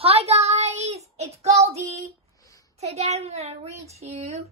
Hi guys, it's Goldie. Today I'm going to read to you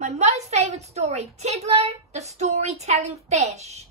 my most favourite story, Tiddler the Storytelling Fish.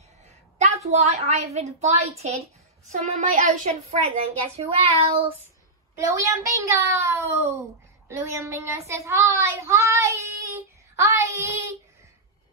That's why I have invited some of my ocean friends and guess who else? Bluey and Bingo. Bluey and Bingo says hi, hi, hi.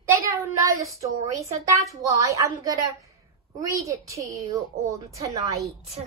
They don't know the story, so that's why I'm going to read it to you all tonight.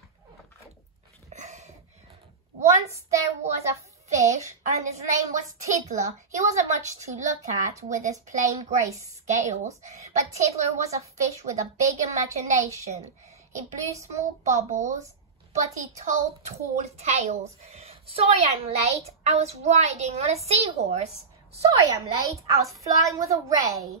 Once there was a fish and his name was Tiddler. He wasn't much to look at with his plain grey scales, but Tiddler was a fish with a big imagination. He blew small bubbles, but he told tall tales. Sorry I'm late, I was riding on a seahorse. Sorry I'm late, I was flying with a ray.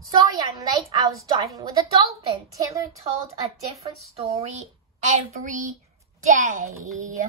Sorry I'm late, I was diving with a dolphin. Tiddler told a different story every day.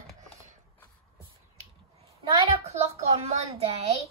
O'clock on Monday,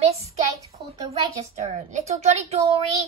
Miss Skate called the register. Little Johnny Dory.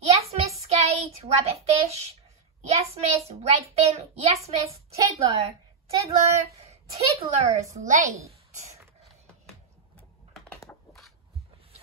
Yes, Miss Skate. Rabbit Fish. Yes, Miss Redfin. Yes, Miss Tiddler. Tiddler. Tiddler's late.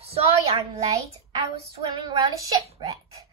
Sorry I'm late. I was swimming around a shipwreck.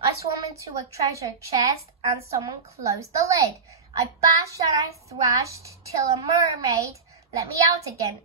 I swam into a treasure chest and someone closed the lid. I bashed and I thrashed till a mermaid let me out again.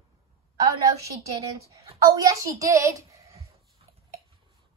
Oh, no, she didn't. Oh, yes, she did.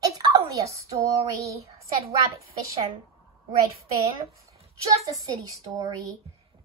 It's only a story, said Rabbit Fish and Redfin. Just a silly story,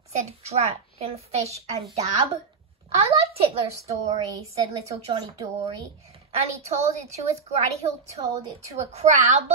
said Dragonfish and Dab. I like Tiddler's story, said Little Johnny Dory. And he told it to his granny who told it to a crab.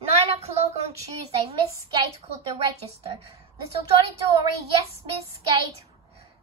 Nine o'clock on Tuesday, Miss Skate called the register. Little Johnny Dory, yes, Miss Skate.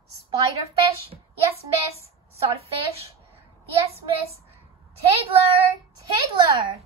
Spiderfish, yes, Miss. Sunfish, yes, Miss. Tiddler, Tiddler.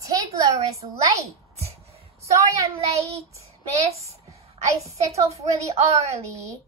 Tiddler is late. Sorry I'm late, Miss. I set off really early,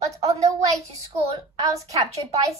but on the way to school, I was captured by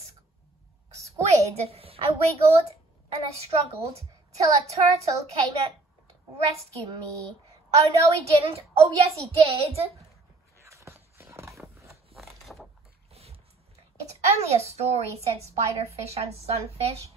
squid. I wiggled and I struggled till a turtle came and rescued me. Oh, no, he didn't. Oh, yes, he did. Only a story, said Spiderfish and Sunfish.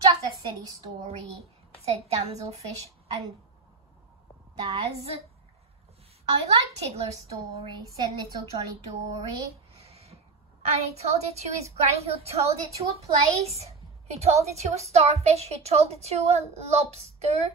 Just a silly story, said Damselfish and Daz. I like Tiddler's story, said Little Johnny Dory. And he told it to his granny, who told it to a plaice, who told it to a starfish, who told it to a lobster,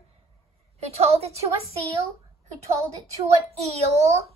who told it to a seal, who told it to an eel.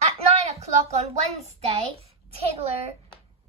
At nine o'clock on Wednesday, Tiddler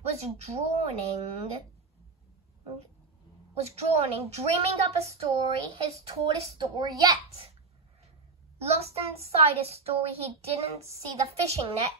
was drawing, was drawing, dreaming up a story, his tallest story yet. Lost inside his story, he didn't see the fishing net.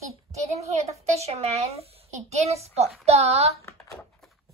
He didn't hear the fisherman. He didn't spot the,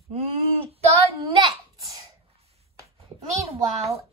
the net. Meanwhile,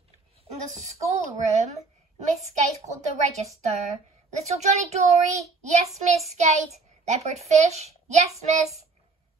in the schoolroom, Miss Skate called the register. Little Johnny Dory, yes, Miss Skate. Leopard fish, yes, Miss.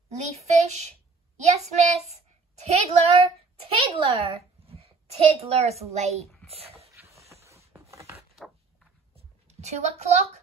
Leaf fish, yes, Miss. Tiddler, Tiddler. Tiddler's late. Two o'clock,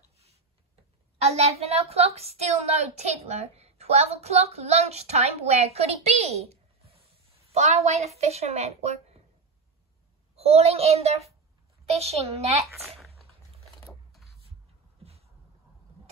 eleven o'clock, still no Tiddler. Twelve o'clock, lunchtime, where could he be? Far away the fishermen were hauling in their fishing net.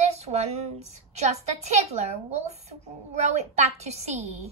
This one's just a tiddler. We'll throw it back to sea.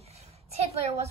Tiddler was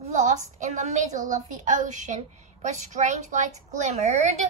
lost in the middle of the ocean where strange lights glimmered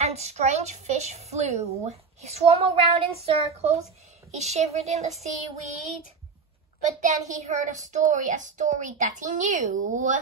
and strange fish flew. He swam around in circles. He shivered in the seaweed. But then he heard a story, a story that he knew.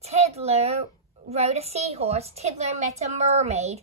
Tiddler rode a seahorse. Tiddler met a mermaid.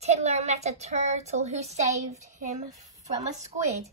Tiddler met a turtle who saved him from a squid.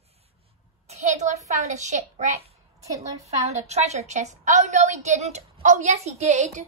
Tiddler found a shipwreck. Tiddler found a treasure chest. Oh, no, he didn't. Oh, yes, he did.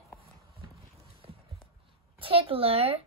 Tiddler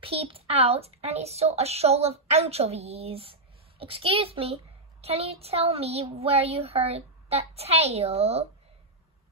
peeped out and he saw a shoal of anchovies. Excuse me, Can you tell me where you heard that tale?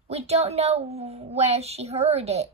We don't know where she heard it.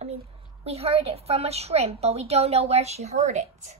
I mean, we heard it from a shrimp, but we don't know where she heard it.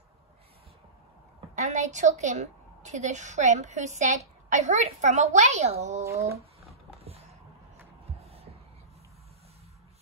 And they took him to the shrimp who said, I heard it from a whale.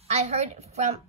I heard it from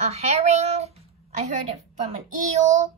a herring. I heard it from an eel.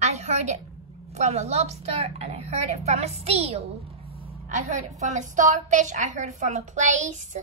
I heard it from a lobster and I heard it from a seal. I heard it from a starfish. I heard it from a plaice.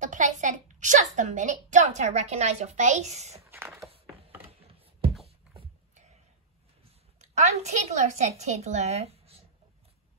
The plaice said, just a minute, don't I recognize your face? I'm Tiddler, said Tiddler.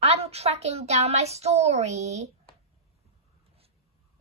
I'm tracking down my story.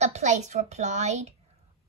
The plaice replied.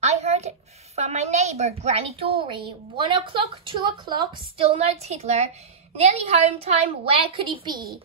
I heard it from my neighbour, Granny Dory. One o'clock, two o'clock, still no Tiddler. Nearly home time, where could he be?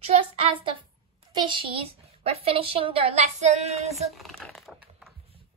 Just as the fishies were finishing their lessons,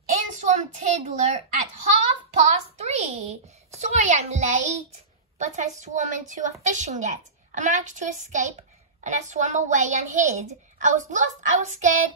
in swam Tiddler at half past three. Sorry I'm late, but I swam into a fishing net. I managed to escape and I swam away and hid. I was lost, I was scared,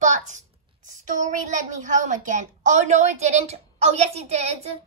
but story led me home again. Oh no it didn't. Oh yes it did.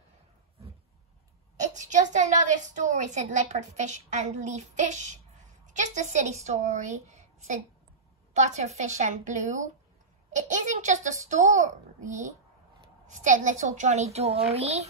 It's just another story, said leopard fish and leaf fish. Just a silly story, said butterfish and blue. It isn't just a story, said little Johnny Dory.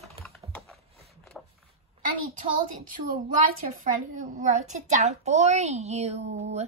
And he told it to a writer friend who wrote it down for you.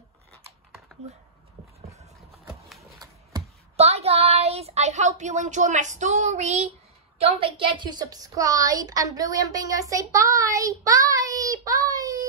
Bye guys, I hope you enjoy my story. Don't forget to subscribe and Bluey and Bingo say bye. Bye. bye.